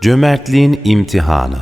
Cömertliğin imtihanı.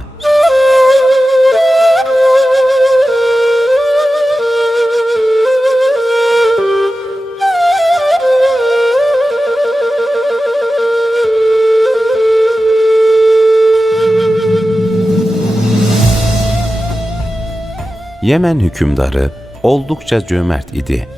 Yemen hükümdarı oldukça cömert idi.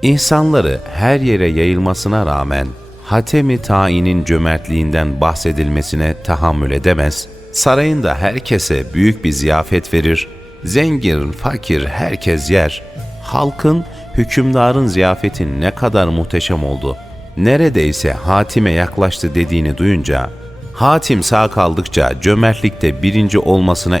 İnsanları her yere yayılmasına rağmen Hatemi Tain'in cömertliğinden bahsedilmesine tahammül edemez, sarayında herkese büyük bir ziyafet verir, zengin, fakir herkes yer. Halkın hükümdarın ziyafetin ne kadar muhteşem oldu, neredeyse Hatim'e yaklaştı dediğini duyunca, Hatim sağ kaldıkça cömertlikte birinci olmasına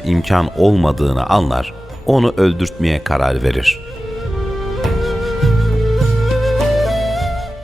imkan olmadığını anlar, onu öldürtmeye karar verir.''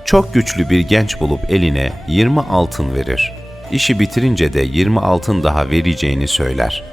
Çok güçlü bir genç bulup eline 20 altın verir. İşi bitirince de 20 altın daha vereceğini söyler.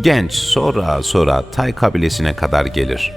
Genç sonra sonra Tay kabilesine kadar gelir.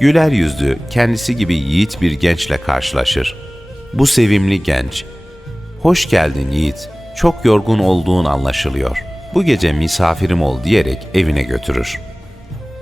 Güler yüzlü, kendisi gibi yiğit bir gençle karşılaşır. Bu sevimli genç, ''Hoş geldin yiğit, çok yorgun olduğun anlaşılıyor. Bu gece misafirim ol.'' diyerek evine götürür.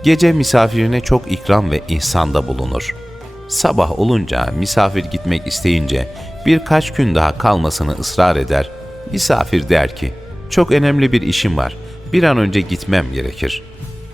Gece misafirine çok ikram ve ihsanda bulunur.'' Sabah olunca misafir gitmek isteyince birkaç gün daha kalmasını ısrar eder. Misafir der ki, çok önemli bir işim var, bir an önce gitmem gerekir.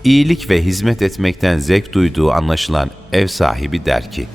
İyilik ve hizmet etmekten zevk duyduğu anlaşılan ev sahibi der ki,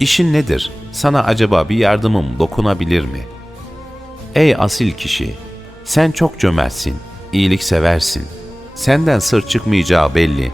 İşin nedir? Sana acaba bir yardımım dokunabilir mi? Ey asil kişi! Sen çok cömertsin, iyilik seversin. Senden sır çıkmayacağı belli.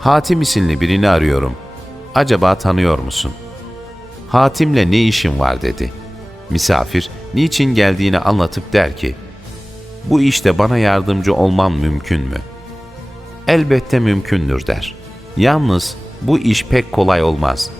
Hatim isimli birini arıyorum.'' Acaba tanıyor musun? Hatim'le ne işin var dedi. Misafir niçin geldiğini anlatıp der ki, bu işte bana yardımcı olman mümkün mü? Elbette mümkündür der. Yalnız bu iş pek kolay olmaz.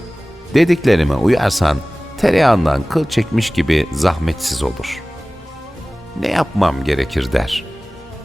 Dediklerime uyarsan tereyağından kıl çekmiş gibi zahmetsiz olur. Ne yapmam gerekir der.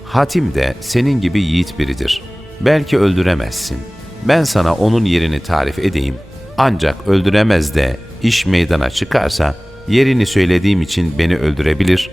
Hatim de senin gibi yiğit biridir. Belki öldüremezsin.'' Ben sana onun yerini tarif edeyim. Ancak öldüremez de iş meydana çıkarsa yerini söylediğim için beni öldürebilir.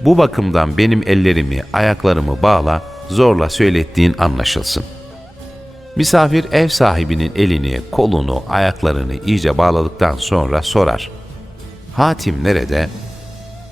Bu bakımdan benim ellerimi, ayaklarımı bağla, zorla söylettiğin anlaşılsın. Misafir ev sahibinin elini, kolunu, ayaklarını iyice bağladıktan sonra sorar. Hatim nerede?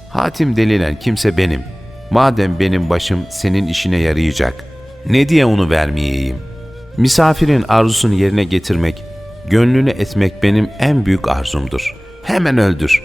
Hatim denilen kimse benim. Madem benim başım senin işine yarayacak, ne diye onu vermeyeyim?'' Misafirin arzusunu yerine getirmek, gönlünü etmek benim en büyük arzumdur. Hemen öldür.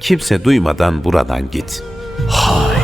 Kimse duymadan buradan git. Hay!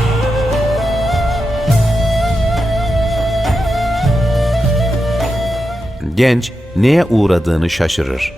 Genç neye uğradığını şaşırır.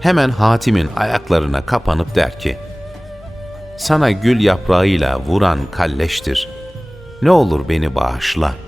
Hemen Hatim'in ayaklarına kapanıp der ki, Sana gül yaprağıyla vuran kalleştir. Ne olur beni bağışla.''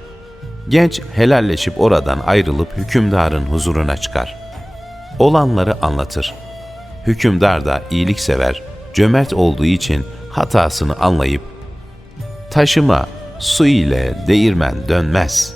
Genç helalleşip oradan ayrılıp hükümdarın huzuruna çıkar. Olanları anlatır. Hükümdar da iyilik sever, cömert olduğu için hatasını anlayıp taşıma su ile değirmen dönmez.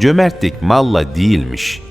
Cömertlik malla değilmiş.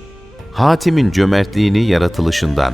Hatim'in cömertliğini yaratılışından,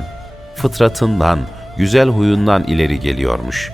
fıtratından, güzel huyundan ileri geliyormuş.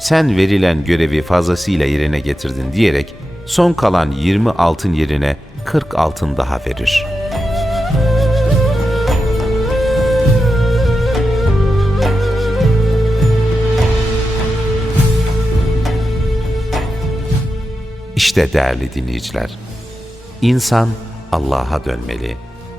Sen verilen görevi fazlasıyla yerine getirdin diyerek son kalan 20 altın yerine 40 altın daha verir. İşte değerli dinleyiciler, insan Allah'a dönmeli,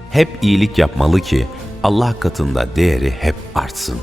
hep iyilik yapmalı ki Allah katında değeri hep artsın.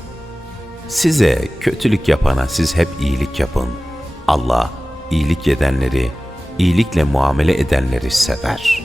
Size kötülük yapana siz hep iyilik yapın. Allah iyilik edenleri iyilikle muamele edenleri sever.''